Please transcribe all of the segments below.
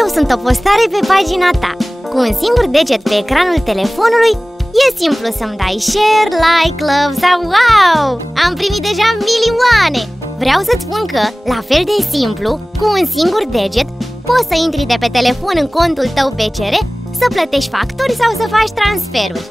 Eu sunt o postare pe pagina ta Cu un singur deget pe ecranul telefonului E simplu să-mi dai share, like, love sau wow! Am primit deja milioane! Vreau să-ți spun că, la fel de simplu, cu un singur deget, poți să intri de pe telefon în contul tău BCR, să plătești facturi sau să faci transferuri.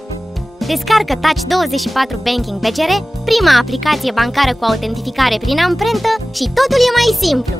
Descarcă Touch 24 Banking BCR, prima aplicație bancară cu autentificare prin amprentă și totul e mai simplu.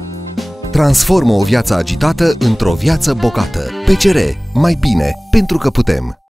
Transformă o viață agitată într-o viață bogată. PCR. Mai bine, pentru că putem.